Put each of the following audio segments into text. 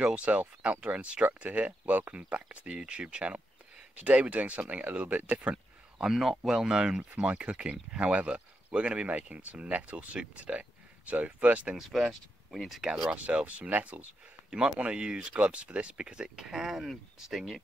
Joel Self, outdoor instructor here. Welcome back to the YouTube channel. Today we're doing something a little bit different. I'm not well known for my cooking, however, we're going to be making some nettle soup today. So first things first, we need to gather ourselves some nettles. You might want to use gloves for this because it can sting you,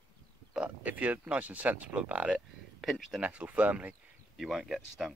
but if you're nice and sensible about it, pinch the nettle firmly, you won't get stung.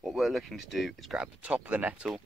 What we're looking to do is grab the top of the nettle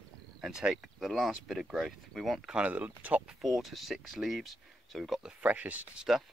and take the last bit of growth. We want kind of the top four to six leaves, so we've got the freshest stuff.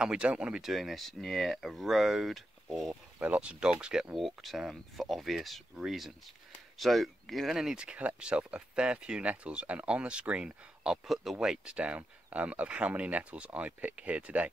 And we don't want to be doing this near a road or where lots of dogs get walked um, for obvious reasons. So you're going to need to collect yourself a fair few nettles and on the screen I'll put the weight down um, of how many nettles I pick here today.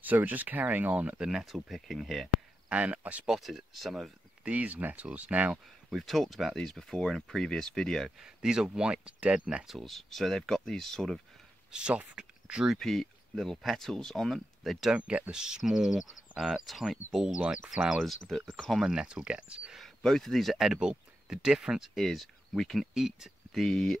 So we're just carrying on the nettle picking here and I spotted some of these nettles. Now we've talked about these before in a previous video. These are white dead nettles so they've got these sort of soft droopy little petals on them. They don't get the small uh, tight ball-like flowers that the common nettle gets. Both of these are edible. The difference is we can eat the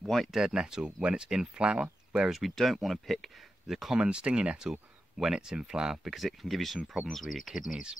white dead nettle when it's in flower, whereas we don't want to pick the common stingy nettle when it's in flower because it can give you some problems with your kidneys.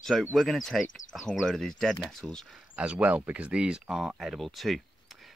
So we're going to take a whole load of these dead nettles as well because these are edible too.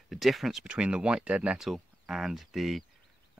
The difference between the white dead nettle and the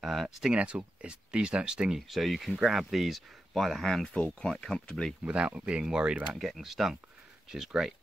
uh, stinging nettle is these don't sting you. So you can grab these by the handful quite comfortably without being worried about getting stung, which is great.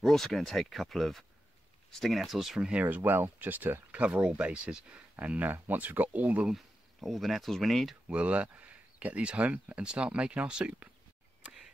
We're also going to take a couple of stinging nettles from here as well, just to cover all bases. And uh, once we've got all the all the nettles we need, we'll uh, get these home and start making our soup.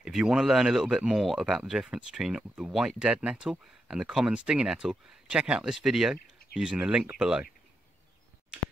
If you want to learn a little bit more about the difference between the white dead nettle and the common stinging nettle, check out this video using the link below.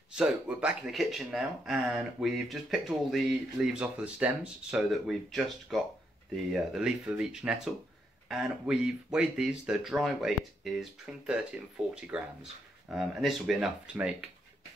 So we're back in the kitchen now and we've just picked all the leaves off of the stems so that we've just got the, uh, the leaf of each nettle and we've weighed these, the dry weight is between 30 and 40 grams um, and this will be enough to make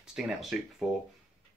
stinging nettle soup for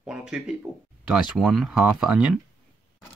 one or two people. Dice one half onion,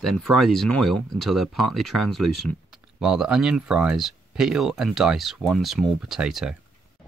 then fry these in oil until they're partly translucent. While the onion fries, peel and dice one small potato.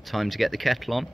Time to get the kettle on.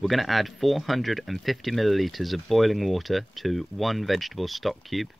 We're going to add 450 millilitres of boiling water to one vegetable stock cube.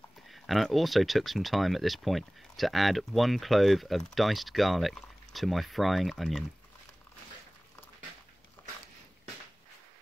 And I also took some time at this point to add one clove of diced garlic to my frying onion.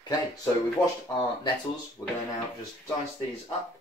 Okay, so we've washed our nettles. We're going to now just dice these up.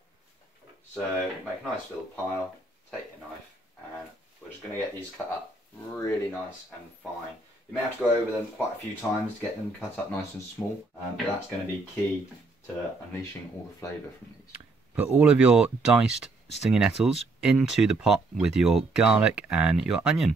So make a nice little pile, take your knife, and we're just going to get these cut up really nice and fine. You may have to go over them quite a few times to get them cut up nice and small, um, but that's going to be key to unleashing all the flavour from these. Put all of your diced stinging nettles into the pot with your garlic and your onion.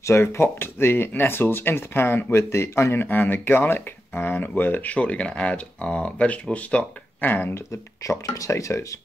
So I've popped the nettles into the pan with the onion and the garlic and we're shortly going to add our vegetable stock and the chopped potatoes.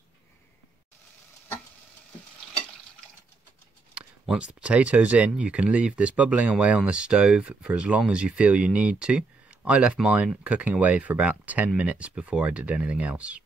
Once the potatoes in, you can leave this bubbling away on the stove for as long as you feel you need to. I left mine cooking away for about 10 minutes before I did anything else.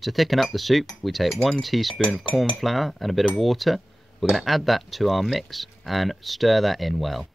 To thicken up the soup, we take one teaspoon of corn flour and a bit of water. We're going to add that to our mix and stir that in well.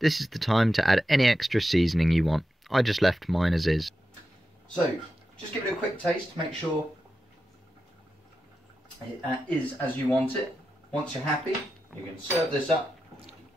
This is the time to add any extra seasoning you want. I just left mine as is. So, just give it a quick taste, make sure it uh, is as you want it. Once you're happy, you can serve this up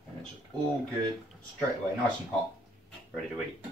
and it's all good straight away, nice and hot, ready to eat.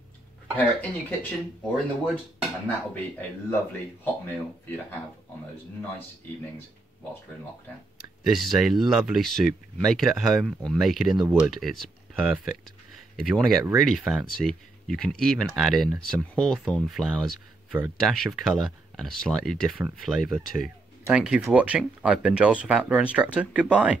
Prepare it in your kitchen or in the wood and that will be a lovely hot meal for you to have on those nice evenings whilst we're in lockdown. This is a lovely soup. Make it at home or make it in the wood. It's perfect. If you want to get really fancy, you can even add in some hawthorn flowers for a dash of colour and a slightly different flavour too. Thank you for watching. I've been Joel Self Outdoor Instructor. Goodbye.